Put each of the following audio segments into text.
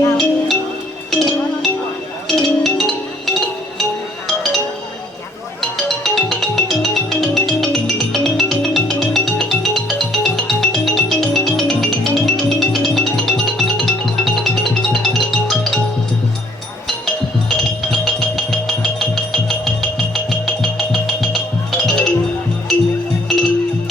ค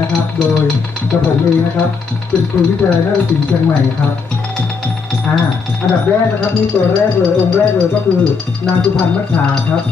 นะครับ โดยกระผมเองนะครับ เป็นครูวิทยาลัยนาฏศิลป์เชียงใหม่ครับอ่าอันดับแรกนะครับนี่ตัวแรกเลยองค์แรกเลยก็คือนางสุพรรณมัจฉาครับ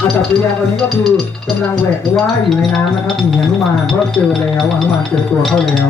อากับกิริยาตอนนี้ก็คือกำลังแหวกว่ายอยู่ในน้ำนะครับหนีอนุมานเพราะเจอแล้วอนุมานเจอตัวเขาแล้ว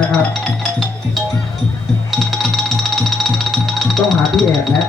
นะครับ ต้องหาที่แอบแล้ว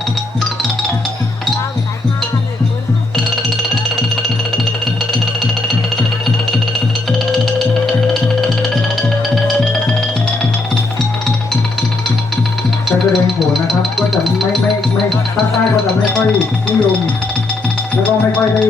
ภาคใต้ก็จะไม่ค่อยนิยมแล้วก็ไม่ค่อยได้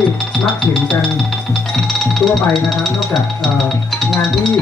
มักเห็นกันทั่วไปนะครับ นอกจากงานที่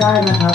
ได้นะครับ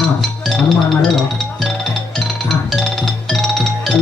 อ้าวอนุมานมาแล้วเหรออะ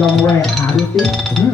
ลองแหวกหาดูสิอืม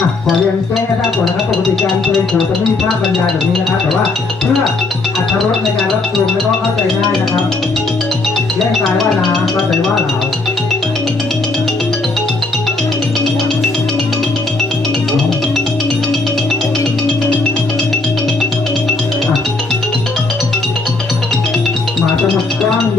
อะขอเรียนแจ้งให้ทราบก่อนนะครับปกติการเพลงโขนจะไม่มีภาพบรรยายแบบนี้นะครับ แต่ว่าเพื่ออัตรสในการรับชมและก็เข้าใจง่ายนะครับแย่งกายว่านาก็ใจว่าเหลา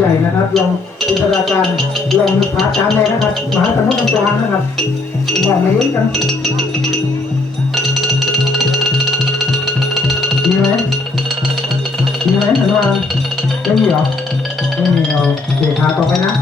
ใหญ่นะครับลองจินตนาการลองนึกภาพตามเลยนะครับมหาสมุทรกว้างนะครับมองไม่เห็นกันมีไหมมีไหมอนุมาไม่มีหรอไม่มีเอาเสียขาต่อไปนะ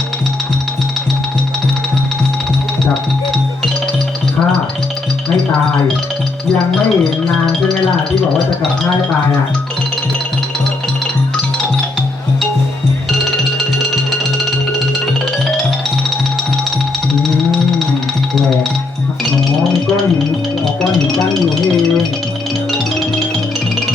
จับฆ่าให้ตาย ยังไม่เห็นนานใช่ไหมล่ะที่บอกว่าจะกลับฆ่าให้ตายอะ มแหวกอ๋อก้อนหินออกก้อนหินกั้นอยู่นี่เอง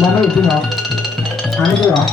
มันไม่อยู่จริงเหรอหาไม่เจอเหรอ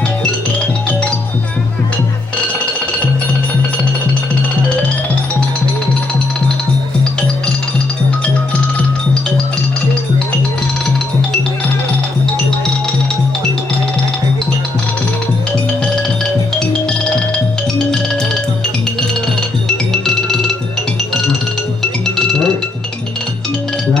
เร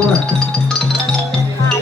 ไปไปนี่นี่เอ๊ะหาย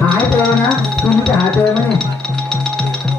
หายไปไกลๆเลยอะไปไกลวิ่งไปไกลๆนู่นนู่นนู่นไป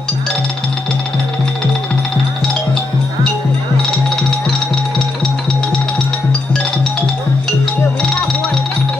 หาที่แอไหนุมานตัวพงหน่อยหา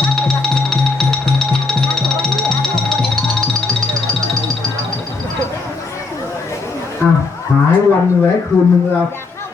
หานไปตัวหน่อยเจอนะคุณจะหาเจอไหมนี่อะหายวันเหนึ่งเลยคืนหนึ่งเรา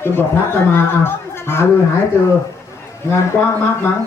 จนกว่าพระจะมาอะหาเลยหายเจองานกว้างมากมั้ง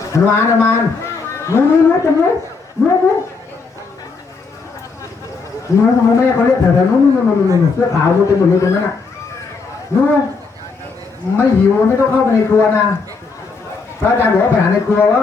อ นุมานนุมานนู้นนู้นนู้นจังเลยนู้นนู้นนู้นนู้นแม่เขาเรียกแถวๆนู้นนู้นนู้นนู้นเสื้อขาวนู้นเต็มหมดเลยตรงนั้นอะนู้นไม่หิวไม่ต้องเข้าไปในครัวนะพระอาจารย์บอกว่าไปหาในครัววะ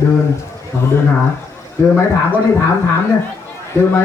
เดินเอาเดินหาเจอไหมถามก็ที่ถามถามเนี่ยเจอไหม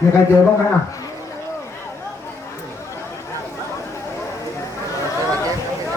มีใครเจอบ้างไหมอะ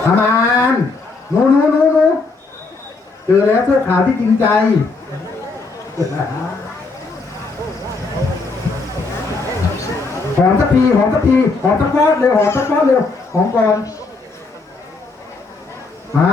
ประมาณหนูหนูหนูหนูเจอแล้วเสื้อขาวที่จริงใจหอมสักทีหอมสักทีหอมสักก้อนเร็วหอมสักก้อนเร็วหอมก่อนมา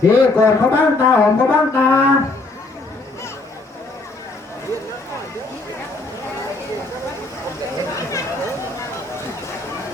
เอ๊ก่อนเขาบ้างตาหอมเขาบ้างตา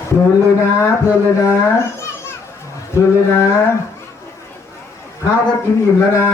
เพลินเลยนะเพลินเลยนะ เพลินเลยนะ ข้าวก็กินอิ่มแล้วนะ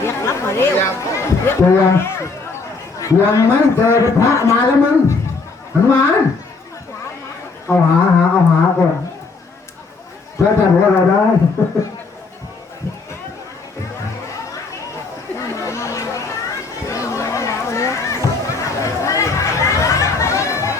เรียกรับมาเร็วเรียกเจอยังยังไม่เจอพระมาแล้วมึงหนุมาน เอาหาหาเอาหาก่อนพระอจารย์บอกว่าเราได้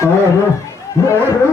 เออดูโอ้ยดู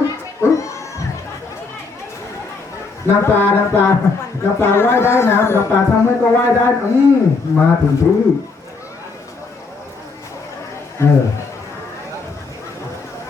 น้ำปลาน้ำปลาน้ำปลาไหวได้นะน้ำปลาทำให้ก็ไหวได้ อืมมาถึงที่เออ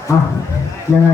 เอายังไง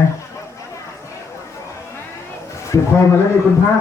ติดคอมาแล้วนี่คุณพระ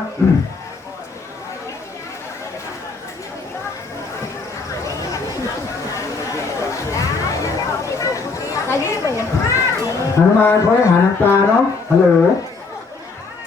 อายุไปหนุมานเขาให้หาน้ำตาเนาะฮัลโหล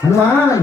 หนุมาน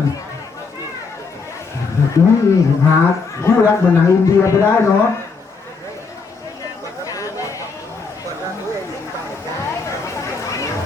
อืมหาคู่รักเหมือนหนังอินเดียไปได้เนาะ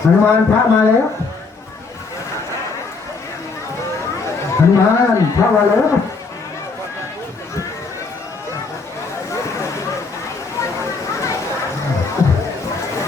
หนุมานพระมาแล้วห นุมานพระมาแล้ว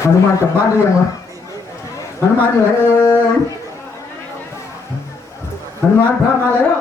หนุมานกลับบ้านได้ยังวะหนุมานอยู่ไหนเอ่ยหนุมานพระมาแล้ว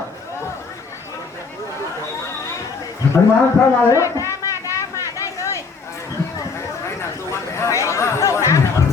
หนุมานพระมาแล้วมาได้มาได้เลย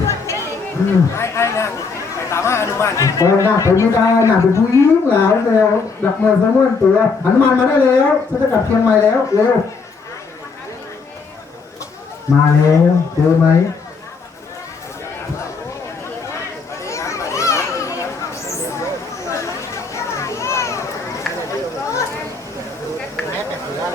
ช่วยทีอืมให้ให้นะไปตา มหาอนุบาลโอ้ยน่าเป็นไม่ได้น่าเป็นผู้หญิงแล้วเร็วดักเมืองสมุนตัวหนุมานมาได้แล้วฉันจะกลับเชียงใหม่แล้วเร็วมาแล้วเจอไหม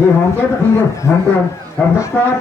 พี่หอมแก้มสักทีเดียวหอมก่อนหอมสักก้อน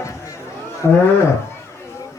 เออ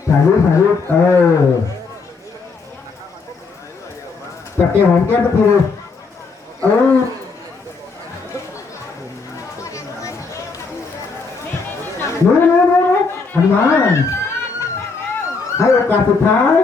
ถ่ายรูปถ่ายรูปเออจับเกหอมแก้มสักทีเดียวเออนูหนูหนูหันมาให้โอกาสสุดท้าย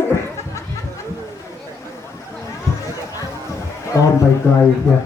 ต้อมไปไกลเชียว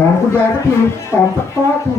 ห อมคุณยายสักทีหอนสักก้อนที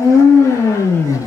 อืม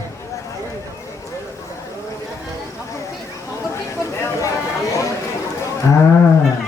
อ่า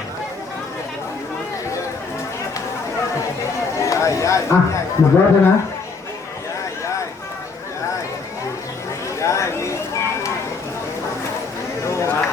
อะหมดรอแล้วนะย้ายย้ายย้ายย้ายนี่ดูมา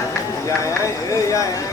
ย้ายให้เอ้ยย้ายให้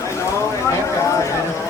ให้น้องให้น้องย้ายให้น้อง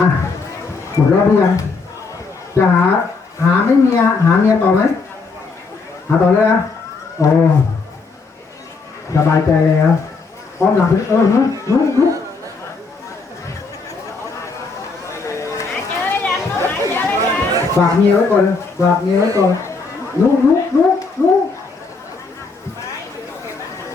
อะหม ดรอบหรือยังจะหาหาไม่เมียหาเมียต่อไหมหาต่อเลยนะโอ้สบายใจแล้วอ้อมหลังไปเออลุกลุกลุกฝากเมียไว้ก่อนฝากเมียไว้ก่อนลุกลุกลุกลุก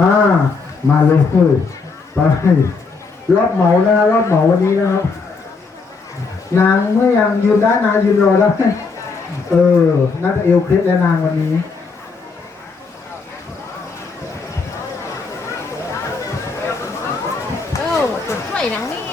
อ่ามาเลยไป รอบเหมานะรอบเหมาวันนี้นะครับ นางเมื่อยังยืนได้นางยืนรอแล้ว เออน่าจะเอวเคล็ดแล้วนางวันนี้ เออคนสวยหนังนี่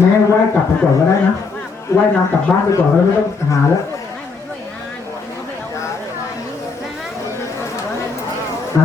แม่ไหว้กลับไปก่อนก็ได้นะไหว้น้ำกลับบ้านไปก่อนแล้วไม่ต้องหาแล้วอะ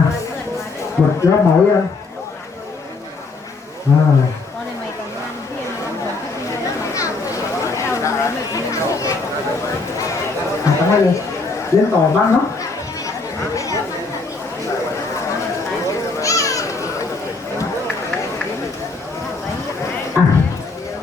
หมดแล้วเหมายังอ่าอะงไมเลยเล่นต่อบ้างเนาะอะปึ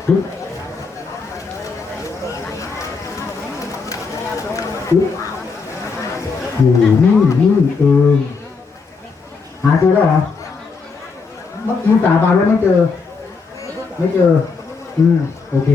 ๊บปึ๊บ อยู่นี่นี่เองหาเจอแล้วเหรอเมื่อกี้สาบานว่าไม่เจอ ไม่เจอ อืม โอเค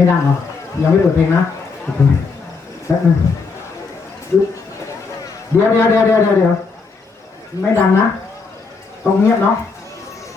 ไม่ดังเหรอยังไม่เปิดเพลงนะเคแป๊บนึงเดี๋ยวเดี๋ยวเดี๋ยวเดี๋ยวเดี๋ยวเดี๋ยวไม่ดังนะ ต้องเงียบเนาะ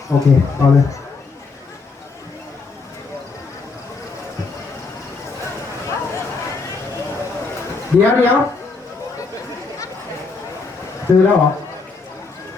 โอเคต่อเลยเดี๋ยวเดี๋ยวซื้อแล้วเหรอ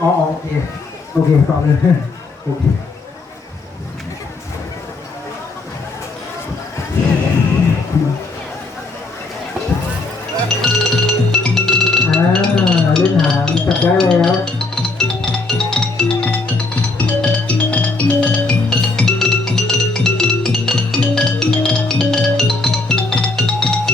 อ๋ออ๋อโอเค โอเคต่อเลย โอเค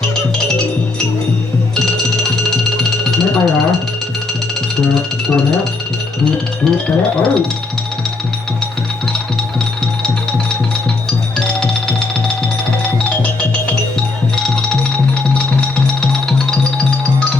ไม่ไปเหรอครับกวนแล้วทีบทีบไปแล้วเอ้ย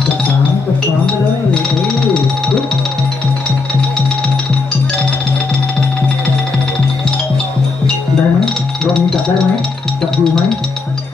จับสามจับสามไปเลยเอ้ยปึ๊บได้ไหมรอบนี้จับได้ไหมจับอยู่ไหม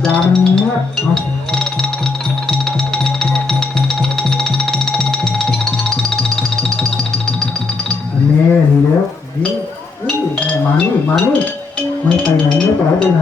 ยามันเมื่อเอา นนี้นี่แล้วดีนี่มานี่มานี่ไม่ไปไหนไม่ปล่อยไปไหน